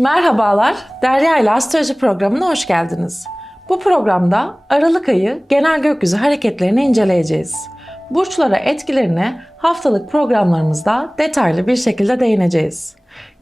Merhabalar, Derya ile Astroloji programına hoş geldiniz. Bu programda Aralık ayı genel gökyüzü hareketlerini inceleyeceğiz. Burçlara etkilerine haftalık programlarımızda detaylı bir şekilde değineceğiz.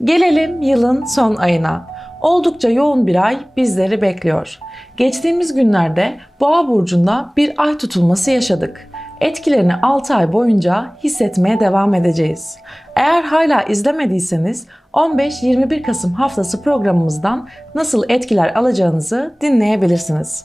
Gelelim yılın son ayına. Oldukça yoğun bir ay bizleri bekliyor. Geçtiğimiz günlerde Boğa burcunda bir ay tutulması yaşadık. Etkilerini 6 ay boyunca hissetmeye devam edeceğiz. Eğer hala izlemediyseniz 15-21 Kasım haftası programımızdan nasıl etkiler alacağınızı dinleyebilirsiniz.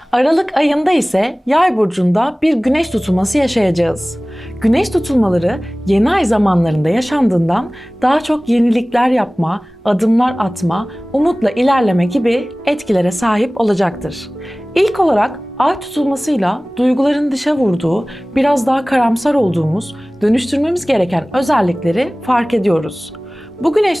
Aralık ayında ise Yay burcunda bir güneş tutulması yaşayacağız. Güneş tutulmaları yeni ay zamanlarında yaşandığından daha çok yenilikler yapma, adımlar atma, umutla ilerleme gibi etkilere sahip olacaktır. İlk olarak ay tutulmasıyla duyguların dışa vurduğu, biraz daha karamsar olduğumuz, dönüştürmemiz gereken özellikleri fark ediyoruz. Bu güneş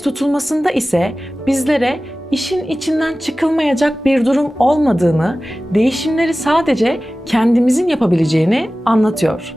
tutulmasında ise bizlere işin içinden çıkılmayacak bir durum olmadığını, değişimleri sadece kendimizin yapabileceğini anlatıyor.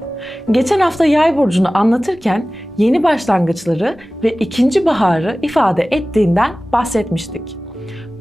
Geçen hafta Yay burcunu anlatırken yeni başlangıçları ve ikinci baharı ifade ettiğinden bahsetmiştik.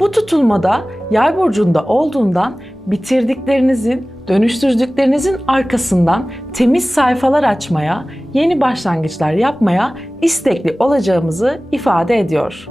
Bu tutulmada Yay burcunda olduğundan bitirdiklerinizin, dönüştürdüklerinizin arkasından temiz sayfalar açmaya, yeni başlangıçlar yapmaya istekli olacağımızı ifade ediyor.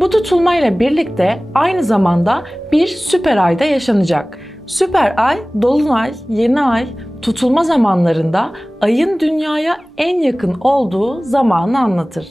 Bu tutulmayla birlikte aynı zamanda bir süper ayda yaşanacak. Süper ay, dolunay, yeni ay, tutulma zamanlarında ayın dünyaya en yakın olduğu zamanı anlatır.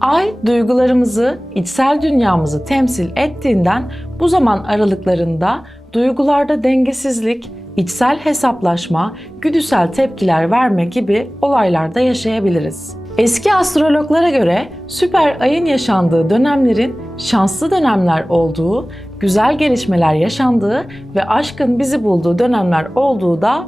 Ay duygularımızı, içsel dünyamızı temsil ettiğinden bu zaman aralıklarında duygularda dengesizlik, içsel hesaplaşma, güdüsel tepkiler verme gibi olaylarda yaşayabiliriz. Eski astrologlara göre süper ayın yaşandığı dönemlerin şanslı dönemler olduğu, güzel gelişmeler yaşandığı ve aşkın bizi bulduğu dönemler olduğu da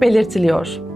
belirtiliyor.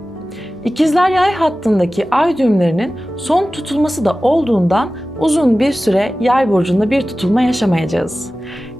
İkizler yay hattındaki ay düğümlerinin son tutulması da olduğundan uzun bir süre yay burcunda bir tutulma yaşamayacağız.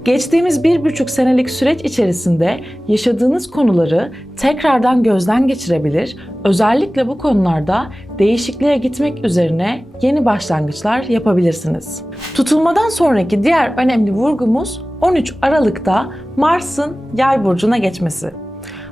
Geçtiğimiz bir buçuk senelik süreç içerisinde yaşadığınız konuları tekrardan gözden geçirebilir, özellikle bu konularda değişikliğe gitmek üzerine yeni başlangıçlar yapabilirsiniz. Tutulmadan sonraki diğer önemli vurgumuz 13 Aralık'ta Mars'ın Yay burcuna geçmesi.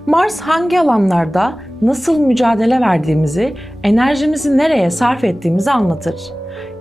Mars hangi alanlarda nasıl mücadele verdiğimizi, enerjimizi nereye sarf ettiğimizi anlatır.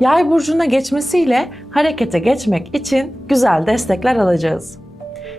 Yay burcuna geçmesiyle harekete geçmek için güzel destekler alacağız.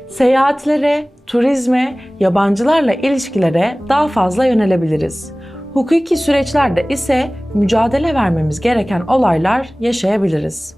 Seyahatlere, turizme, yabancılarla ilişkilere daha fazla yönelebiliriz. Hukuki süreçlerde ise mücadele vermemiz gereken olaylar yaşayabiliriz.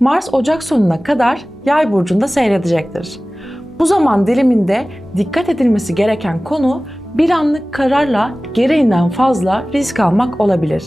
Mars Ocak sonuna kadar Yay burcunda seyredecektir. Bu zaman diliminde dikkat edilmesi gereken konu bir anlık kararla gereğinden fazla risk almak olabilir.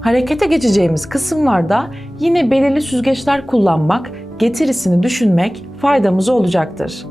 Harekete geçeceğimiz kısımlarda yine belirli süzgeçler kullanmak, getirisini düşünmek faydamız olacaktır.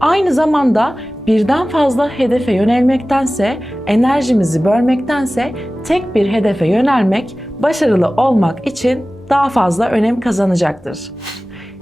Aynı zamanda birden fazla hedefe yönelmektense, enerjimizi bölmektense tek bir hedefe yönelmek başarılı olmak için daha fazla önem kazanacaktır.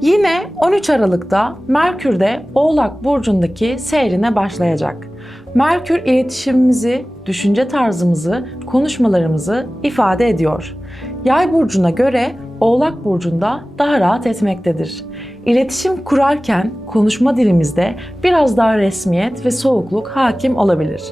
Yine 13 Aralık'ta Merkür de Oğlak Burcu'ndaki seyrine başlayacak. Merkür iletişimimizi, düşünce tarzımızı, konuşmalarımızı ifade ediyor. Yay burcuna göre Oğlak burcunda daha rahat etmektedir. İletişim kurarken konuşma dilimizde biraz daha resmiyet ve soğukluk hakim olabilir.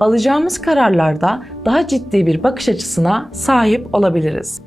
Alacağımız kararlarda daha ciddi bir bakış açısına sahip olabiliriz.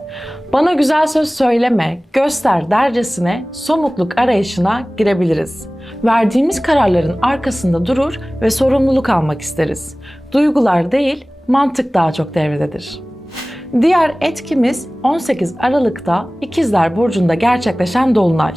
Bana güzel söz söyleme, göster dercesine somutluk arayışına girebiliriz. Verdiğimiz kararların arkasında durur ve sorumluluk almak isteriz. Duygular değil, mantık daha çok devrededir. Diğer etkimiz 18 Aralık'ta İkizler Burcu'nda gerçekleşen Dolunay.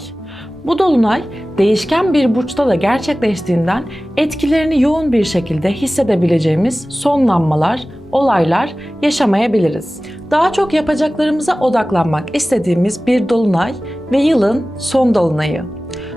Bu dolunay değişken bir burçta da gerçekleştiğinden etkilerini yoğun bir şekilde hissedebileceğimiz sonlanmalar, olaylar yaşamayabiliriz. Daha çok yapacaklarımıza odaklanmak istediğimiz bir dolunay ve yılın son dolunayı.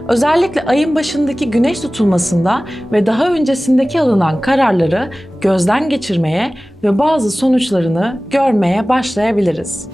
Özellikle ayın başındaki güneş tutulmasında ve daha öncesindeki alınan kararları gözden geçirmeye ve bazı sonuçlarını görmeye başlayabiliriz.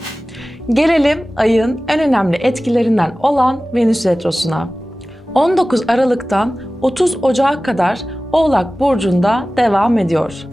Gelelim ayın en önemli etkilerinden olan Venüs Retrosu'na. 19 Aralık'tan 30 Ocak'a kadar Oğlak Burcu'nda devam ediyor.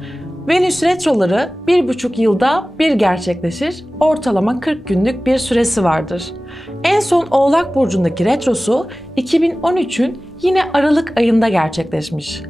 Venüs retroları bir buçuk yılda bir gerçekleşir. Ortalama 40 günlük bir süresi vardır. En son Oğlak Burcu'ndaki retrosu 2013'ün yine Aralık ayında gerçekleşmiş.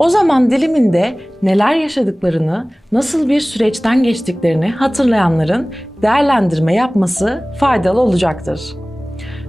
O zaman diliminde neler yaşadıklarını, nasıl bir süreçten geçtiklerini hatırlayanların değerlendirme yapması faydalı olacaktır.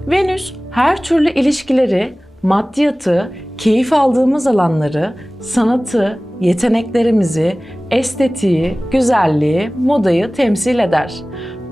Venüs her türlü ilişkileri, maddiyatı, keyif aldığımız alanları, sanatı, yeteneklerimizi, estetiği, güzelliği, modayı temsil eder.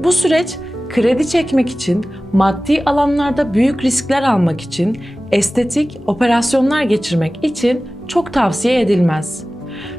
Bu süreç kredi çekmek için, maddi alanlarda büyük riskler almak için, estetik operasyonlar geçirmek için çok tavsiye edilmez.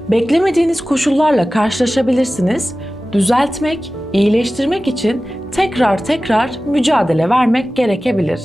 Beklemediğiniz koşullarla karşılaşabilirsiniz. Düzeltmek, iyileştirmek için tekrar tekrar mücadele vermek gerekebilir.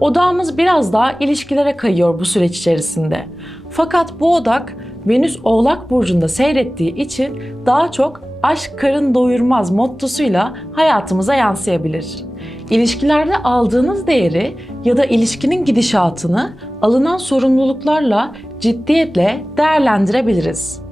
Odağımız biraz daha ilişkilere kayıyor bu süreç içerisinde. Fakat bu odak Venüs Oğlak Burcu'nda seyrettiği için daha çok aşk karın doyurmaz mottosuyla hayatımıza yansıyabilir. İlişkilerde aldığınız değeri ya da ilişkinin gidişatını alınan sorumluluklarla ciddiyetle değerlendirebiliriz.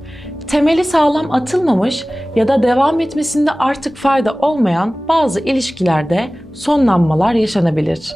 Temeli sağlam atılmamış ya da devam etmesinde artık fayda olmayan bazı ilişkilerde sonlanmalar yaşanabilir.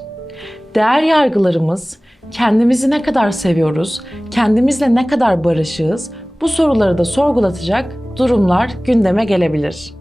Değer yargılarımız, kendimizi ne kadar seviyoruz, kendimizle ne kadar barışığız bu soruları da sorgulatacak durumlar gündeme gelebilir.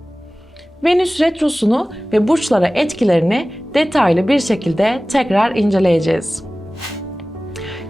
Venüs retrosunu ve burçlara etkilerini detaylı bir şekilde tekrar inceleyeceğiz.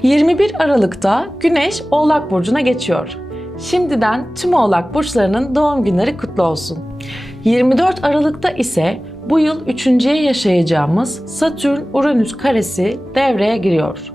21 Aralık'ta Güneş Oğlak Burcu'na geçiyor. Şimdiden tüm Oğlak Burçlarının doğum günleri kutlu olsun. 24 Aralık'ta ise bu yıl üçüncüye yaşayacağımız Satürn-Uranüs karesi devreye giriyor.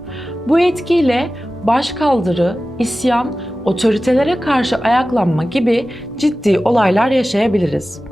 Bu etkiyle başkaldırı, isyan, otoritelere karşı ayaklanma gibi ciddi olaylar yaşayabiliriz.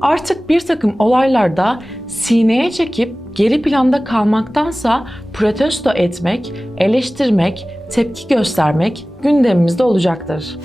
Artık bir takım olaylarda sineye çekip geri planda kalmaktansa protesto etmek, eleştirmek, tepki göstermek gündemimizde olacaktır.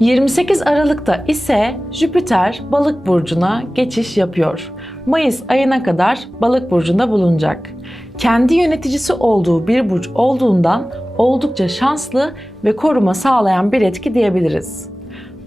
28 Aralık'ta ise Jüpiter Balık burcuna geçiş yapıyor. Mayıs ayına kadar Balık burcunda bulunacak. Kendi yöneticisi olduğu bir burç olduğundan oldukça şanslı ve koruma sağlayan bir etki diyebiliriz.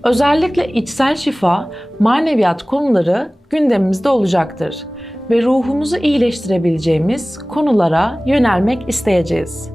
Özellikle içsel şifa, maneviyat konuları gündemimizde olacaktır ve ruhumuzu iyileştirebileceğimiz konulara yönelmek isteyeceğiz.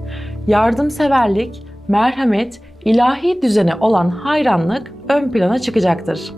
Yardımseverlik, merhamet, ilahi düzene olan hayranlık ön plana çıkacaktır.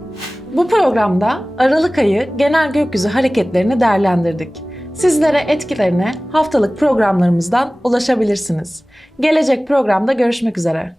Bu programda Aralık ayı genel gökyüzü hareketlerini değerlendirdik. Sizlere etkilerine haftalık programlarımızdan ulaşabilirsiniz. Gelecek programda görüşmek üzere.